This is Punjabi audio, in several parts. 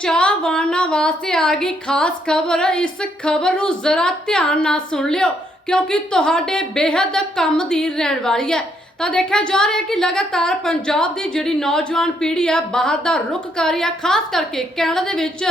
ਚਾਹਵਾਨਾਂ ਵਾਸਤੇ ਆ ਗਈ ਖਾਸ ਖਬਰ। ਇਸ ਖਬਰ ਨੂੰ ਜ਼ਰਾ ਧਿਆਨ ਨਾਲ ਸੁਣ ਲਿਓ, ਕਿਉਂਕਿ ਤੁਹਾਡੇ ਬੇहद ਕੰਮ ਦੀ ਰਹਿਣ ਵਾਲੀ ਹੈ। ਤਾਂ ਦੇਖਿਆ ਜਾ ਰਿਹਾ ਕਿ ਲਗਾਤਾਰ ਪੰਜਾਬ ਦੀ ਜਿਹੜੀ ਨੌਜਵਾਨ ਪੀੜ੍ਹੀ ਹੈ, ਬਾਹਰ ਦਾ ਰੁਖ ਕਰ ਰਹੀ ਹੈ, ਖਾਸ ਕਰਕੇ ਕੈਨੇਡਾ ਦੇ ਵਿੱਚ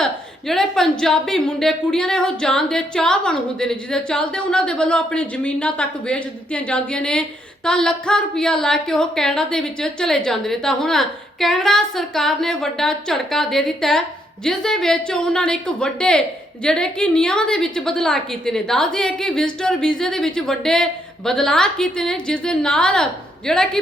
ਜਿਹੜੇ ਪੰਜਾਬੀ ਮੁੰਡੇ, ਕੁੜੀਆਂ ਨੇ ਉਹ ਜਾਣ ਦੇ ਚਾਹਵਾਨ ਹੁੰਦੇ ਨੇ, ਜਿਹਦੇ ਚੱਲਦੇ ਉਹਨਾਂ ਦੇ ਵੱਲੋਂ ਆਪਣੀ ਜ਼ਮੀਨਾਂ ਤੱਕ ਵੇਚ ਦਿੱਤੀਆਂ ਜਾਂਦੀਆਂ ਨੇ। ਤਾਂ ਲੱਖਾਂ ਰੁਪਇਆ ਲਾ ਕੇ ਉਹ ਕੈਨੇਡਾ ਦੇ ਵਿੱਚ ਚਲੇ ਜਾਂਦੇ ਨੇ। ਤਾਂ ਹੁਣ ਕੈਨੇਡਾ ਸਰਕਾਰ ਨੇ ਵੱਡਾ ਝਟਕਾ ਦੇ ਦਿੱਤਾ ਹੈ। ਜਿਸ ਦੇ ਵਿੱਚ ਉਹਨਾਂ ਨੇ ਇੱਕ ਵੱਡੇ ਜਿਹੜੇ ਕਿ ਨਿਯਮਾਂ ਦੇ ਵਿੱਚ ਬਦਲਾਅ ਕੀਤੇ ਨੇ। ਦੱਸਦੀ ਹੈ ਕਿ ਵਿਜ਼ਟਰ ਵੀਜ਼ੇ ਦੇ ਵਿੱਚ ਵੱਡੇ ਬਦਲਾਅ ਕੀਤੇ ਨੇ, ਜਿਸ ਦੇ ਨਾਲ ਜਿਹੜਾ ਕਿ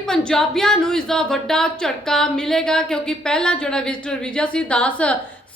ਪੰਜਾਬੀਆਂ ਨੂੰ ਇਸ ਦਾ ਵੱਡਾ ਝਟਕਾ ਮਿਲੇਗਾ, ਕਿਉਂਕਿ ਪਹਿਲਾਂ ਜਿਹੜਾ ਵਿਜ਼ਟਰ ਵੀਜ਼ਾ ਸੀ 10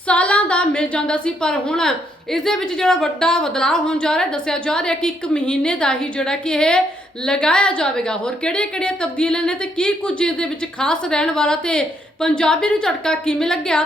ਸਾਲਾਂ ਦਾ ਮਿਲ ਜਾਂਦਾ ਸੀ, ਪਰ ਹੁਣ ਇਸ ਦੇ ਵਿੱਚ ਜਿਹੜਾ ਵੱਡਾ ਬਦਲਾਅ ਹੋਣ ਜਾ ਰਿਹਾ, ਦੱਸਿਆ ਜਾ ਰਿਹਾ ਕਿ ਇੱਕ ਮਹੀਨੇ ਦਾ ਹੀ ਜਿਹੜਾ ਕਿ ਇਹ ਲਗਾਇਆ ਜਾਵੇਗਾ। ਹੋਰ ਕਿਹੜੀਆਂ ਕਿਹੜੀਆਂ ਤਬਦੀਲੀਆਂ ਨੇ ਤੇ ਕੀ ਕੁਝ ਇਸ ਦੇ ਵਿੱਚ ਖਾਸ ਰਹਿਣ ਵਾਲਾ ਤੇ ਪੰਜਾਬੀ ਨੂੰ ਝਟਕਾ ਕਿਵੇਂ ਲੱਗਿਆ?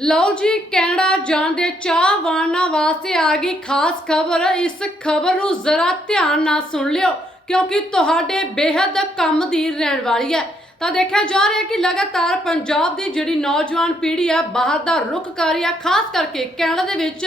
ਲਓ ਜੀ, ਕੈਨੇਡਾ ਜਾਣ ਦੇ ਚਾਹਵਾਨਾਂ ਵਾਸਤੇ ਆ ਗਈ ਖਾਸ ਖਬਰ। ਇਸ ਖਬਰ ਨੂੰ ਜ਼ਰਾ ਧਿਆਨ ਨਾਲ ਸੁਣ ਲਿਓ, ਕਿਉਂਕਿ ਤੁਹਾਡੇ ਬੇहद ਕੰਮ ਦੀ ਰਹਿਣ ਵਾਲੀ ਹੈ। ਤਾਂ ਦੇਖਿਆ ਜਾ ਰਿਹਾ ਕਿ ਲਗਾਤਾਰ ਪੰਜਾਬ ਦੀ ਜਿਹੜੀ ਨੌਜਵਾਨ ਪੀੜ੍ਹੀ ਆ, ਬਾਹਰ ਦਾ ਰੁਖ ਕਰ ਰਹੀ ਆ, ਖਾਸ ਕਰਕੇ ਕੈਨੇਡਾ ਦੇ ਵਿੱਚ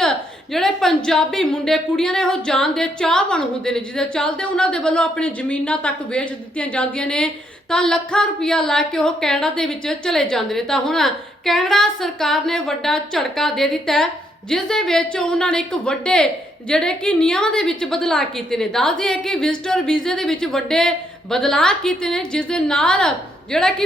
ਜਿਹੜੇ ਪੰਜਾਬੀ ਮੁੰਡੇ, ਕੁੜੀਆਂ ਨੇ ਉਹ ਜਾਣ ਦੇ ਚਾਹਵਾਨ ਹੁੰਦੇ ਨੇ, ਜਿਹਦੇ ਚੱਲਦੇ ਉਹਨਾਂ ਦੇ ਵੱਲੋਂ ਆਪਣੀ ਜ਼ਮੀਨਾਂ ਤੱਕ ਵੇਚ ਦਿੱਤੀਆਂ ਜਾਂਦੀਆਂ ਨੇ, ਤਾਂ ਲੱਖਾਂ ਰੁਪਇਆ ਲਾ ਕੇ ਉਹ ਕੈਨੇਡਾ ਦੇ ਵਿੱਚ ਚਲੇ ਜਾਂਦੇ ਨੇ। ਤਾਂ ਹੁਣ ਕੈਨੇਡਾ ਸਰਕਾਰ ਨੇ ਵੱਡਾ ਝਟਕਾ ਦੇ ਦਿੱਤਾ ਹੈ, ਜਿਸ ਦੇ ਵਿੱਚ ਉਹਨਾਂ ਨੇ ਇੱਕ ਵੱਡੇ ਜਿਹੜੇ ਕਿ ਨਿਯਮਾਂ ਦੇ ਵਿੱਚ ਬਦਲਾਅ ਕੀਤੇ ਨੇ। ਦੱਸਦੀ ਹੈ ਕਿ ਵਿਜ਼ਟਰ ਵੀਜ਼ੇ ਦੇ ਵਿੱਚ ਵੱਡੇ ਬਦਲਾਅ ਕੀਤੇ ਨੇ, ਜਿਸ ਦੇ ਨਾਲ ਜਿਹੜਾ ਕਿ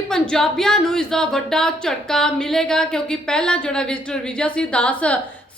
ਪੰਜਾਬੀਆਂ ਨੂੰ ਇਸ ਦਾ ਵੱਡਾ ਝਟਕਾ ਮਿਲੇਗਾ, ਕਿਉਂਕਿ ਪਹਿਲਾਂ ਜਿਹੜਾ ਵਿਜ਼ਟਰ ਵੀਜ਼ਾ ਸੀ 10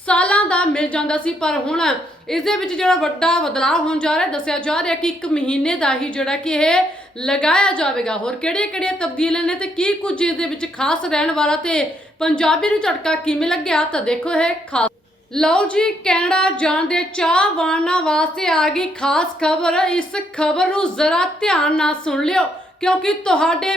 ਸਾਲਾਂ ਦਾ ਮਿਲ ਜਾਂਦਾ ਸੀ, ਪਰ ਹੁਣ ਇਸ ਦੇ ਵਿੱਚ ਜਿਹੜਾ ਵੱਡਾ ਬਦਲਾਅ ਹੋਣ ਜਾ ਰਿਹਾ, ਦੱਸਿਆ ਜਾ ਰਿਹਾ ਕਿ ਇੱਕ ਮਹੀਨੇ ਦਾ ਹੀ ਜਿਹੜਾ ਕਿ ਇਹ ਲਗਾਇਆ ਜਾਵੇਗਾ। ਹੋਰ ਕਿਹੜੀਆਂ ਕਿਹੜੀਆਂ ਤਬਦੀਲੀਆਂ ਨੇ ਤੇ ਕੀ ਕੁਝ ਇਸ ਦੇ ਵਿੱਚ ਖਾਸ ਰਹਿਣ ਵਾਲਾ ਤੇ ਪੰਜਾਬੀ ਨੂੰ ਝਟਕਾ ਕਿਵੇਂ ਲੱਗਿਆ, ਤਾਂ ਦੇਖੋ ਇਹ ਖਾਸ। ਲਓ ਜੀ, ਕੈਨੇਡਾ ਜਾਣ ਦੇ ਚਾਹਵਾਨਾਂ ਵਾਸਤੇ ਆ ਗਈ ਖਾਸ ਖਬਰ। ਇਸ ਖਬਰ ਨੂੰ ਜ਼ਰਾ ਧਿਆਨ ਨਾਲ ਸੁਣ ਲਿਓ। ਕਿਉਂਕਿ ਤੁਹਾਡੇ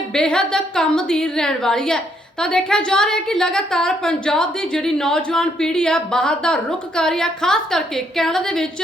ਬੇਹੱਦ ਕੰਮ ਦੀ ਰਹਿਣ ਵਾਲੀ ਹੈ। ਤਾਂ ਦੇਖਿਆ ਜਾ ਰਿਹਾ ਕਿ ਲਗਾਤਾਰ ਪੰਜਾਬ ਦੀ ਜਿਹੜੀ ਨੌਜਵਾਨ ਪੀੜ੍ਹੀ ਹੈ, ਬਾਹਰ ਦਾ ਰੁਖ ਕਰ ਰਹੀ ਹੈ, ਖਾਸ ਕਰਕੇ ਕੈਨੇਡਾ ਦੇ ਵਿੱਚ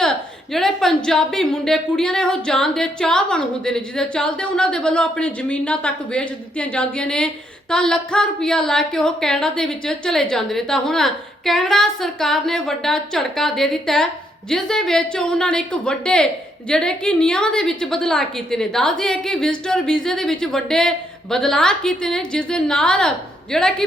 ਜਿਹੜੇ ਪੰਜਾਬੀ ਮੁੰਡੇ, ਕੁੜੀਆਂ ਨੇ ਉਹ ਜਾਣ ਦੇ ਚਾਹਵਾਨ ਹੁੰਦੇ ਨੇ, ਜਿਹਦੇ ਚੱਲਦੇ ਉਹਨਾਂ ਦੇ ਵੱਲੋਂ ਆਪਣੀ ਜ਼ਮੀਨਾਂ ਤੱਕ ਵੇਚ ਦਿੱਤੀਆਂ ਜਾਂਦੀਆਂ ਨੇ। ਤਾਂ ਲੱਖਾਂ ਰੁਪਇਆ ਲਾ ਕੇ ਉਹ ਕੈਨੇਡਾ ਦੇ ਵਿੱਚ ਚਲੇ ਜਾਂਦੇ ਨੇ। ਤਾਂ ਹੁਣ ਕੈਨੇਡਾ ਸਰਕਾਰ ਨੇ ਵੱਡਾ ਝਟਕਾ ਦੇ ਦਿੱਤਾ ਹੈ। ਜਿਸ ਦੇ ਵਿੱਚ ਉਹਨਾਂ ਨੇ ਇੱਕ ਵੱਡੇ ਜਿਹੜੇ ਕਿ ਨਿਯਮਾਂ ਦੇ ਵਿੱਚ ਬਦਲਾਅ ਕੀਤੇ ਨੇ। ਦੱਸਦੀ ਹੈ ਕਿ ਵਿਜ਼ਟਰ ਵੀਜ਼ੇ ਦੇ ਵਿੱਚ ਵੱਡੇ ਬਦਲਾਅ ਕੀਤੇ ਨੇ, ਜਿਸ ਦੇ ਨਾਲ ਜਿਹੜਾ ਕਿ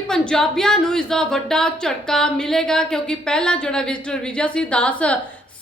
ਪੰਜਾਬੀਆਂ ਨੂੰ ਇਸ ਦਾ ਵੱਡਾ ਝਟਕਾ ਮਿਲੇਗਾ, ਕਿਉਂਕਿ ਪਹਿਲਾਂ ਜਿਹੜਾ ਵਿਜ਼ਟਰ ਵੀਜ਼ਾ ਸੀ 10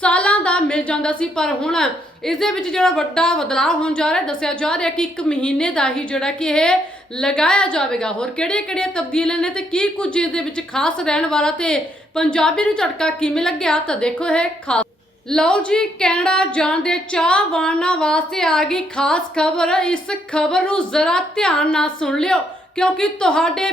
ਸਾਲਾਂ ਦਾ ਮਿਲ ਜਾਂਦਾ ਸੀ, ਪਰ ਹੁਣ ਇਸ ਦੇ ਵਿੱਚ ਜਿਹੜਾ ਵੱਡਾ ਬਦਲਾਅ ਹੋਣ ਜਾ ਰਿਹਾ, ਦੱਸਿਆ ਜਾ ਰਿਹਾ ਕਿ ਇੱਕ ਮਹੀਨੇ ਦਾ ਹੀ ਜਿਹੜਾ ਕਿ ਇਹ ਲਗਾਇਆ ਜਾਵੇਗਾ। ਹੋਰ ਕਿਹੜੀਆਂ ਕਿਹੜੀਆਂ ਤਬਦੀਲੀਆਂ ਨੇ ਤੇ ਕੀ ਕੁਝ ਇਸ ਦੇ ਵਿੱਚ ਖਾਸ ਰਹਿਣ ਵਾਲਾ ਤੇ ਪੰਜਾਬੀ ਨੂੰ ਝਟਕਾ ਕਿਵੇਂ ਲੱਗਿਆ, ਤਾਂ ਦੇਖੋ ਇਹ ਖਾਸ। ਲਓ ਜੀ, ਕੈਨੇਡਾ ਜਾਣ ਦੇ ਚਾਹਵਾਨਾਂ ਵਾਸਤੇ ਆ ਗਈ ਖਾਸ ਖਬਰ। ਇਸ ਖਬਰ ਨੂੰ ਜ਼ਰਾ ਧਿਆਨ ਨਾਲ ਸੁਣ ਲਿਓ, ਕਿਉਂਕਿ ਤੁਹਾਡੇ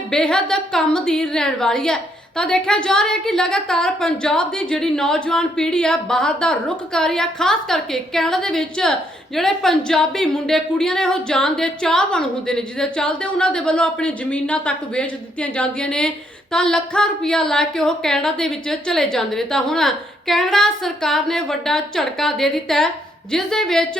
ਬੇਹੱਦ ਕੰਮ ਦੀ ਰਹਿਣ ਵਾਲੀ ਹੈ। ਤਾਂ ਦੇਖਿਆ ਜਾ ਰਿਹਾ ਕਿ ਲਗਾਤਾਰ ਪੰਜਾਬ ਦੀ ਜਿਹੜੀ ਨੌਜਵਾਨ ਪੀੜ੍ਹੀ ਹੈ, ਬਾਹਰ ਦਾ ਰੁਖ ਕਰ ਰਹੀ ਹੈ, ਖਾਸ ਕਰਕੇ ਕੈਨੇਡਾ ਦੇ ਵਿੱਚ ਜਿਹੜੇ ਪੰਜਾਬੀ ਮੁੰਡੇ ਕੁੜੀਆਂ ਨੇ ਉਹ ਜਾਣ ਦੇ ਚਾਹਵਾਨ ਹੁੰਦੇ ਨੇ, ਜਿਹਦੇ ਚੱਲਦੇ ਉਹਨਾਂ ਦੇ ਵੱਲੋਂ ਆਪਣੀ ਜ਼ਮੀਨਾਂ ਤੱਕ ਵੇਚ ਦਿੱਤੀਆਂ ਜਾਂਦੀਆਂ ਨੇ, ਤਾਂ ਲੱਖਾਂ ਰੁਪਇਆ ਲਾ ਕੇ ਉਹ ਕੈਨੇਡਾ ਦੇ ਵਿੱਚ ਚਲੇ ਜਾਂਦੇ ਨੇ। ਤਾਂ ਹੁਣ ਕੈਨੇਡਾ ਸਰਕਾਰ ਨੇ ਵੱਡਾ ਝਟਕਾ ਦੇ ਦਿੱਤਾ ਹੈ, ਜਿਸ ਦੇ ਵਿੱਚ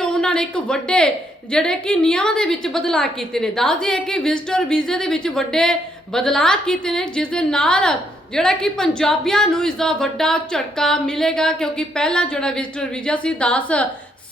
ਉਹਨਾਂ ਨੇ ਇੱਕ ਵੱਡੇ ਜਿਹੜੇ ਕਿ ਨਿਯਮਾਂ ਦੇ ਵਿੱਚ ਬਦਲਾਅ ਕੀਤੇ ਨੇ। ਦੱਸਦੀ ਹੈ ਕਿ ਵਿਜ਼ਟਰ ਵੀਜ਼ੇ ਦੇ ਵਿੱਚ ਵੱਡੇ ਬਦਲਾਅ ਕੀਤੇ ਨੇ, ਜਿਸ ਦੇ ਨਾਲ ਜਿਹੜਾ ਕਿ ਪੰਜਾਬੀਆਂ ਨੂੰ ਇਸ ਦਾ ਵੱਡਾ ਝਟਕਾ ਮਿਲੇਗਾ, ਕਿਉਂਕਿ ਪਹਿਲਾਂ ਜਿਹੜਾ ਵਿਜ਼ਟਰ ਵੀਜ਼ਾ ਸੀ 10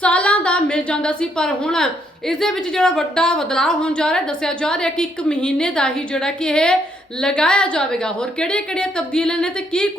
ਸਾਲਾਂ ਦਾ ਮਿਲ ਜਾਂਦਾ ਸੀ, ਪਰ ਹੁਣ ਇਸ ਦੇ ਵਿੱਚ ਜਿਹੜਾ ਵੱਡਾ ਬਦਲਾਅ ਹੋਣ ਜਾ ਰਿਹਾ, ਦੱਸਿਆ ਜਾ ਰਿਹਾ ਕਿ ਇੱਕ ਮਹੀਨੇ ਦਾ ਹੀ ਜਿਹੜਾ ਕਿ ਇਹ ਲਗਾਇਆ ਜਾਵੇਗਾ। ਹੋਰ ਕਿਹੜੀਆਂ ਕਿਹੜੀਆਂ ਤਬਦੀਲੀਆਂ ਨੇ ਤੇ ਕੀ ਕੁਝ